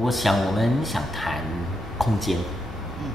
我想我们想谈空间。嗯。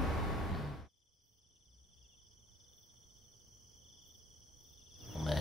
我们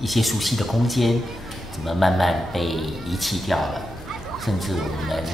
一些熟悉的空间，怎么慢慢被遗弃掉了？甚至我们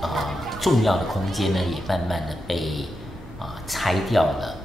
啊重要的空间呢，也慢慢的被啊拆掉了。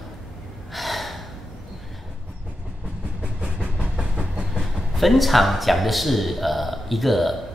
坟场讲的是呃一个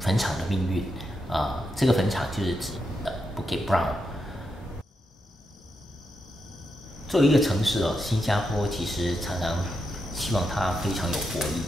坟场的命运啊，这个坟场就是指呃 b o k e Brown。作为一个城市哦，新加坡其实常常希望它非常有活力，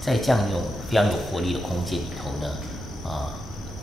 在这样一种非常有活力的空间里头呢，啊，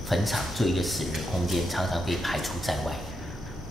坟场作为一个死人的空间，常常被排除在外。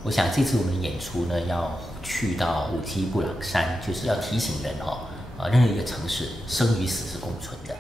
我想这次我们的演出呢，要去到五基布朗山，就是要提醒人哦。啊，任何一个城市，生与死是共存的。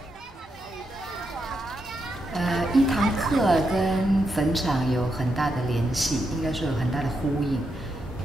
一堂课跟坟场有很大的联系，应该说有很大的呼应。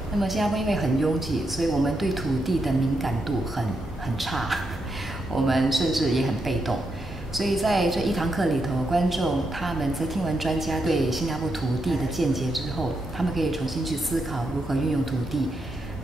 那么新加坡因为很拥挤，所以我们对土地的敏感度很很差，我们甚至也很被动。所以在这一堂课里头，观众他们在听完专家对新加坡土地的见解之后，他们可以重新去思考如何运用土地。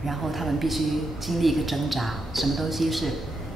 然后他们必须经历一个挣扎，什么东西是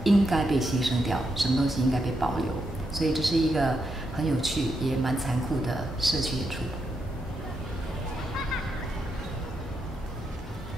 应该被牺牲掉，什么东西应该被保留。所以这是一个很有趣也蛮残酷的社区演出。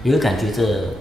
有感觉，这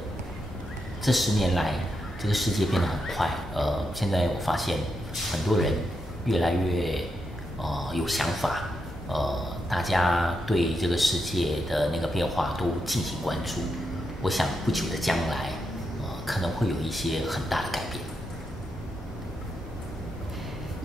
这十年来，这个世界变得很快。呃，现在我发现很多人越来越呃有想法，呃，大家对这个世界的那个变化都进行关注。我想不久的将来，呃，可能会有一些很大的改变。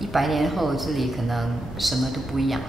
一百年后，这里可能什么都不一样了。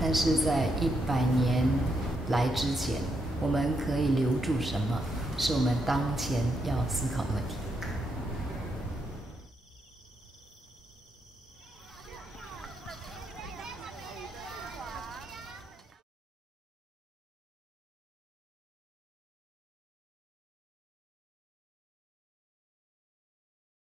但是在一百年来之前，我们可以留住什么，是我们当前要思考的问题。